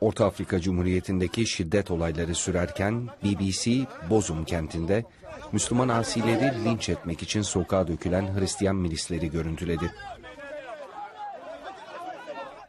Orta Afrika Cumhuriyeti'ndeki şiddet olayları sürerken BBC Bozum kentinde Müslüman asileri linç etmek için sokağa dökülen Hristiyan milisleri görüntüledi.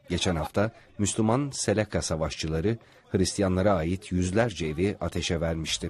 Geçen hafta Müslüman Seleka savaşçıları Hristiyanlara ait yüzlerce evi ateşe vermişti.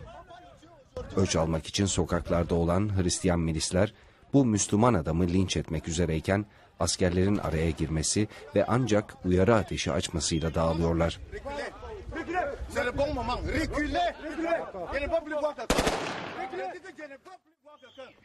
Öç almak için sokaklarda olan Hristiyan milisler bu Müslüman adamı linç etmek üzereyken askerlerin araya girmesi ve ancak uyarı ateşi açmasıyla dağılıyorlar.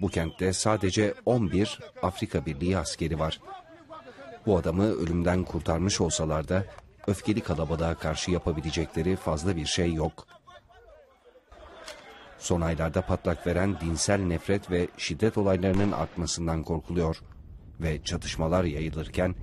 Bu kentte sadece 11 Afrika Birliği askeri var. Bu adamı ölümden kurtarmış olsalar da öfkeli kalabalığa karşı yapabilecekleri fazla bir şey yok. Son aylarda patlak veren dinsel nefret ve şiddet olaylarının artmasından korkuluyor ve çatışmalar yayılırken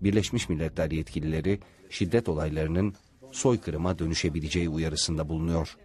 Birleşmiş Milletler yetkilileri şiddet olaylarının soykırıma dönüşebileceği uyarısında bulunuyor.